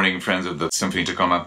Morning, friends of the Symphony Tacoma.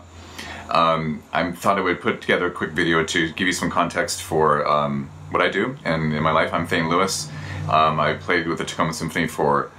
Um, I thought I would put together a quick video to give you some context for um, what I do. And in my life, I'm Thane Lewis. Um, I played with the Tacoma Symphony for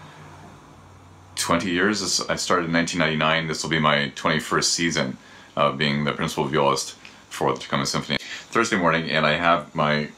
20 years. I started in 1999. This will be my 21st season of being the principal violist for the Tacoma Symphony. Thursday morning, and I have my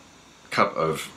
cup of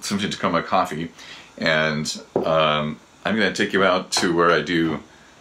Symphony Tacoma coffee, and um, I'm going to take you out to where I do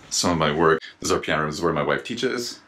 some of my work. This is our piano room. This is where my wife teaches.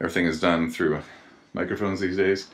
Everything is done through microphones these days.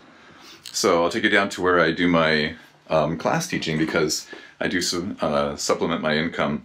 So I'll take you down to where I do my um, class teaching because I do su uh, supplement my income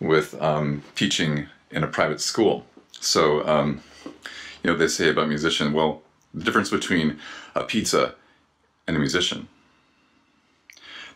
with um, teaching in a private school. So, um, you know, they say about musician, well, the difference between a pizza and a musician.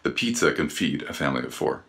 The pizza can feed a family of four.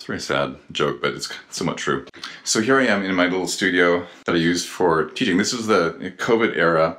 It's a very sad joke, but it's somewhat true. So here I am in my little studio that I use for teaching. This is the COVID era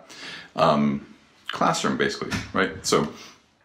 um, classroom, basically, right? So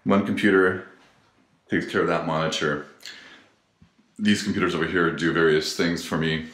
one computer takes care of that monitor. These computers over here do various things for me.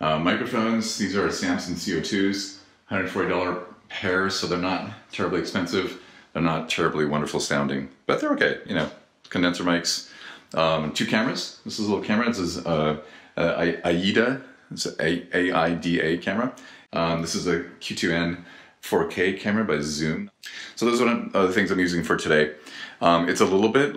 Uh, microphones, these are Samson C02s, $140 pairs, so they're not terribly expensive. They're not terribly wonderful sounding, but they're okay, you know, condenser mics. Um, two cameras. This is a little camera. This is a, a AIDA. It's a A-I-D-A camera. Um, this is a Q2N 4K camera by Zoom. So those are the things I'm using for today. Um, it's a little bit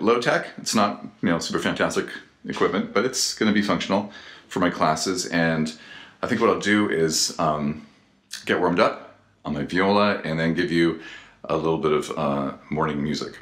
low tech. It's not you know super fantastic equipment, but it's going to be functional for my classes. And I think what I'll do is um, get warmed up on my viola and then give you a little bit of uh, morning music.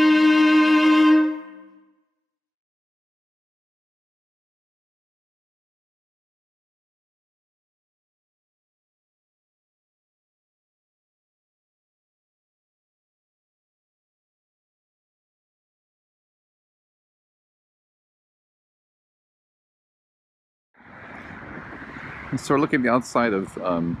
So we're looking at the outside of um,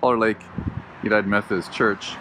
Haller Lake United Methodist Church.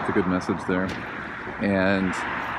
It's a good message there. And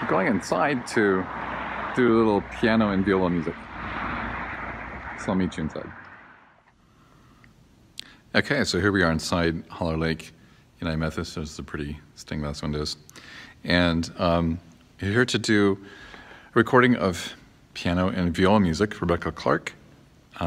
going inside to do a little piano and viola music. So I'll meet you inside. Okay, so here we are inside Haller Lake United Methodist. There's the pretty stained glass windows. And um, here to do a recording of piano and viola music, Rebecca Clarke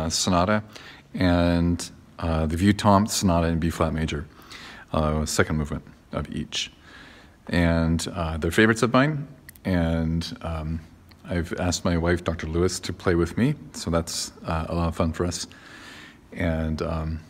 Sonata and uh, the Vieuxtemps Sonata in B flat major, uh, second movement of each. And uh, they're favorites of mine, and um, I've asked my wife, Dr. Lewis, to play with me, so that's uh, a lot of fun for us. And um,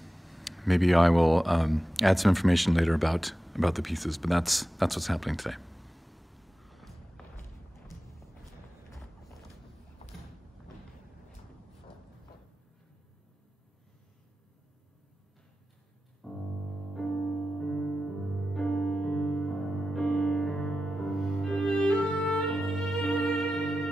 maybe I will um, add some information later about about the pieces. But that's that's what's happening today.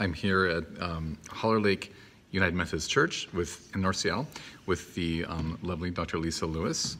I'm here at um, Haller Lake United Methodist Church with, in North Seattle with the um, lovely Dr. Lisa Lewis.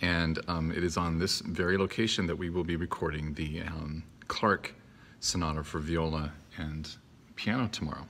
And um, it is on this very location that we will be recording the um, Clarke Sonata for viola and piano tomorrow.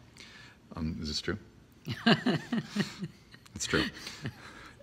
Um, is this true? it's true.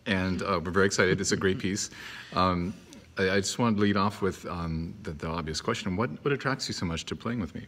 And uh, we're very excited. It's a great piece. Um, I, I, just wanted to lead off with um, the, the, obvious question. What, what attracts you so much to playing with me?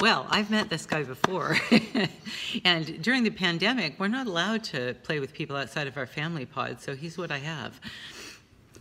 Well, I've met this guy before. and during the pandemic, we're not allowed to play with people outside of our family pod, so he's what I have.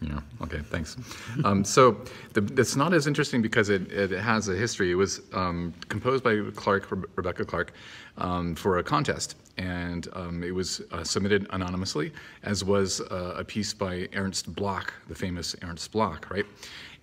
Yeah, okay, thanks. Um, so the, it's not as interesting because it, it has a history. It was um, composed by Clarke, Rebecca Clarke, um, for a contest. And um, it was uh, submitted anonymously, as was uh, a piece by Ernst Bloch, the famous Ernst Bloch, right?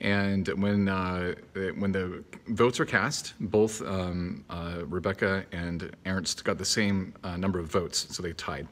And when, uh, when the votes were cast, both um, uh, Rebecca and Ernst got the same uh, number of votes, so they tied.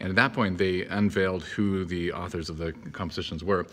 And at that point, they unveiled who the authors of the compositions were.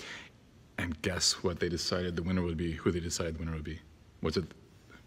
And guess what they decided the winner would be, who they decided the winner would be? Was it,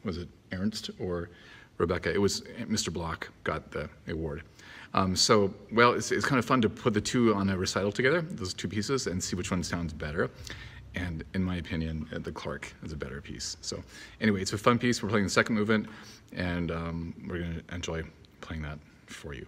was it Ernst or Rebecca? It was Mr. Bloch got the award. Um, so, well, it's, it's kind of fun to put the two on a recital together, those two pieces, and see which one sounds better. And in my opinion, uh, the Clarke is a better piece. So anyway, it's a fun piece. We're playing the second movement, and um, we're going to enjoy playing that for you.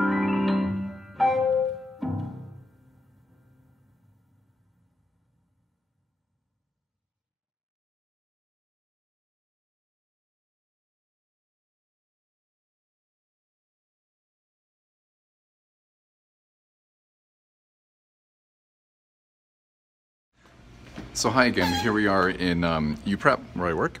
So hi again, here we are in um, UPrep where I work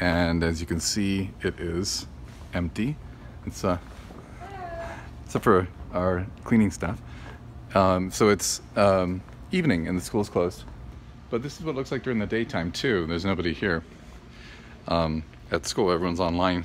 and as you can see it is empty. It's uh, except for our cleaning staff. Um, so it's um, evening and the school's closed. But this is what it looks like during the daytime too. There's nobody here. Um, at school, everyone's online.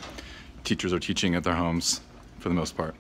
Teachers are teaching at their homes for the most part.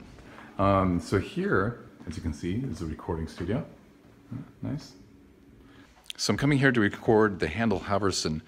Um, so here, as you can see, is a recording studio. Nice. So I'm coming here to record the Handel Halvorsen.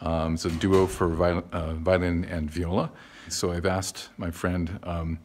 Um, it's a duo for viol uh, violin and viola. So I've asked my friend um,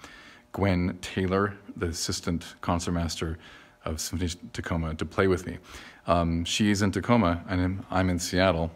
Gwen Taylor, the assistant concertmaster of Symphony Tacoma, to play with me. Um, she's in Tacoma, and I'm, I'm, in Seattle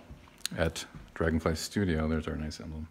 at Dragonfly Studio. There's our nice emblem.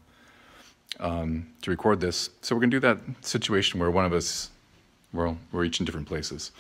Um, to record this. So we're going to do that situation where one of us, well, we're each in different places,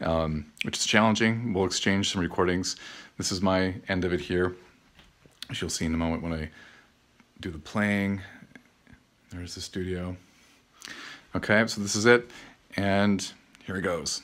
um, which is challenging. We'll exchange some recordings. This is my end of it here, as you'll see in a moment when I do the playing. There's the studio. Okay, so this is it, and here it goes.